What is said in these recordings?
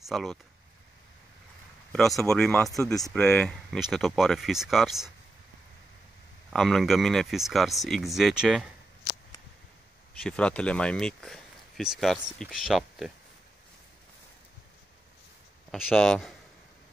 Salut! Vreau să vorbim astăzi despre niște topoare Fiskars. Am lângă mine Fiskars X10 și fratele mai mic Fiskars X7. Așa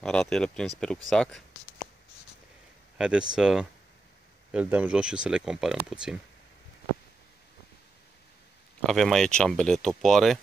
arată el prins pe rucsac. Haideți să îl dăm jos și să le comparăm puțin. Avem aici ambele topoare.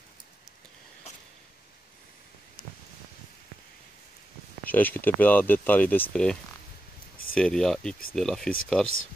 Și aici câteva detalii despre seria X de la Fiskars.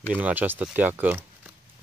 Vin în această teacă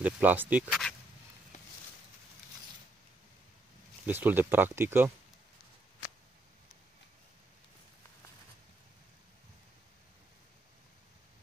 de plastic, destul de practică.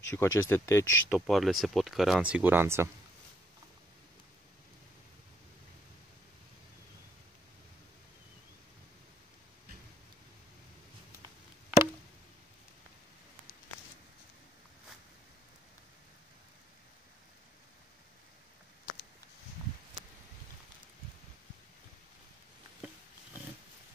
Și cu aceste teci topoarele se pot căra în siguranță.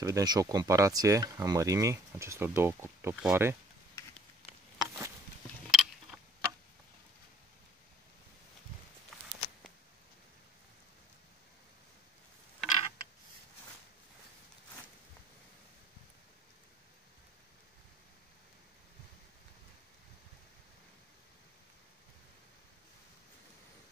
Să vedem și o comparație a mărimii acestor două topoare.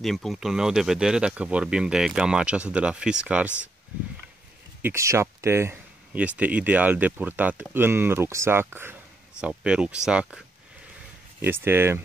Din punctul meu de vedere, dacă vorbim de gama aceasta de la Fiskars, X7 este ideal de purtat în rucsac sau pe rucsac. Este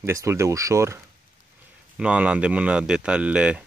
destul de ușor. Nu am la îndemână detaliile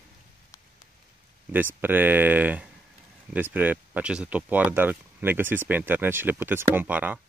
despre, despre aceste topoare, dar le găsiți pe internet și le puteți compara.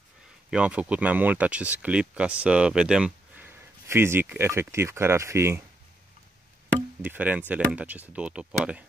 Eu am făcut mai mult acest clip ca să vedem fizic, efectiv, care ar fi diferențele între aceste două topoare.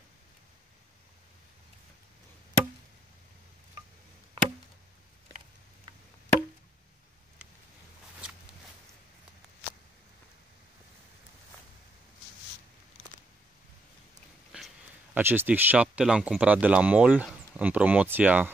Acest X7 l-am cumpărat de la MOL în promoția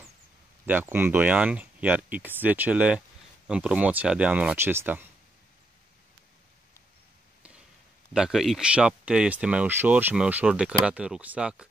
de acum 2 ani, iar X10-le în promoția de anul acesta. Dacă X7 este mai ușor și mai ușor de cărat în rucsac,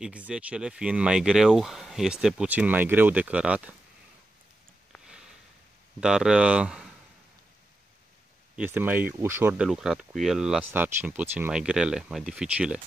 X10-le fiind mai greu, este puțin mai greu de cărat, dar uh, este mai ușor de lucrat cu el la sarcini puțin mai grele, mai dificile.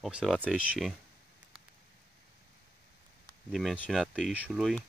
Observați aici și dimensiunea tăișului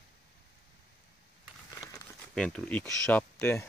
pentru X7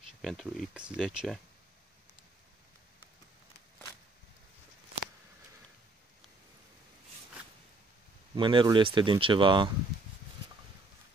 și pentru X10 Mânerul este din ceva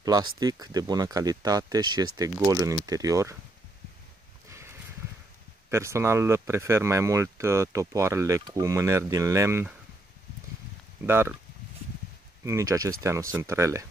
plastic de bună calitate și este gol în interior. Personal prefer mai mult uh, topoarele cu mâneri din lemn, dar nici acestea nu sunt rele.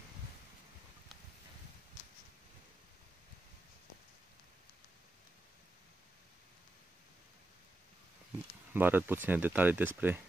Vă arăt puține detalii despre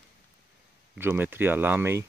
geometria lamei.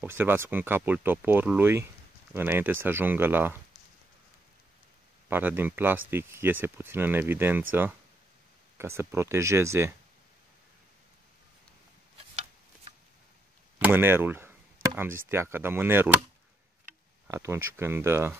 Observați cum capul toporului, înainte să ajungă la partea din plastic, iese puțin în evidență ca să protejeze mânerul, am zis teacă, dar mânerul atunci când uh,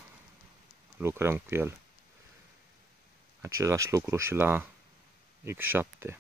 lucrăm cu el. Același lucru și la X7.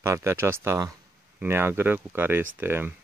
Partea aceasta neagră cu care este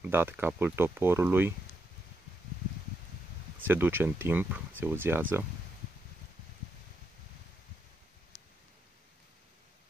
dat capul toporului se duce în timp, se uzează.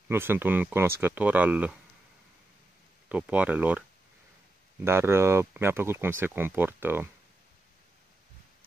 Nu sunt un cunoscător al topoarelor, dar uh, mi-a plăcut cum se comportă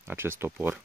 acest topor.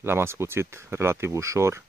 L-am ascuțit relativ ușor,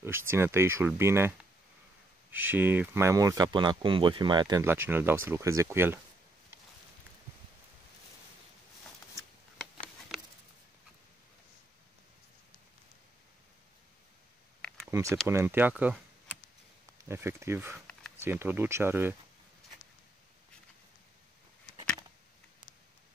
își ține tăișul bine și mai mult ca până acum voi fi mai atent la cine îl dau să lucreze cu el. Cum se pune în teacă, efectiv se introduce, are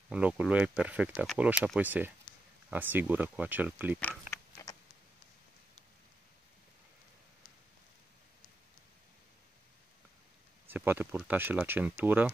un locul lui perfect acolo și apoi se asigură cu acel clip. Se poate purta și la centură.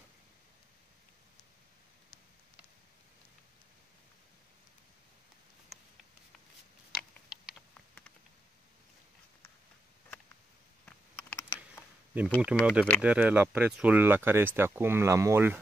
Din punctul meu de vedere, la prețul la care este acum la mall,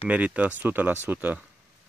merită 100%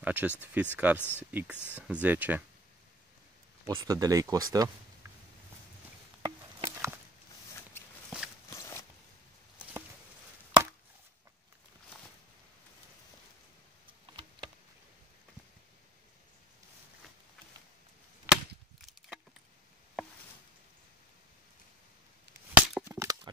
acest Fiskars X10. 100 de lei costă.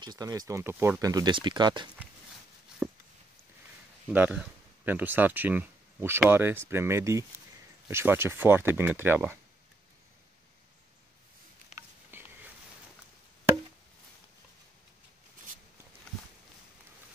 Acesta nu este un topor pentru despicat, dar pentru sarcini ușoare spre medii își face foarte bine treaba.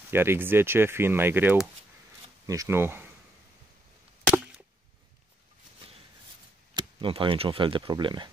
Iar X10 fiind mai greu, nici nu nu fac niciun fel de probleme.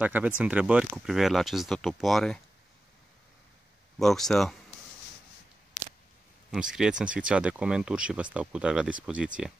Dacă aveți întrebări cu privire la aceste topoare, vă rog să îmi scrieți în secția de comentarii și vă stau cu drag la dispoziție.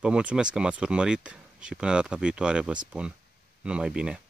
Vă mulțumesc că m-ați urmărit și până data viitoare vă spun numai bine.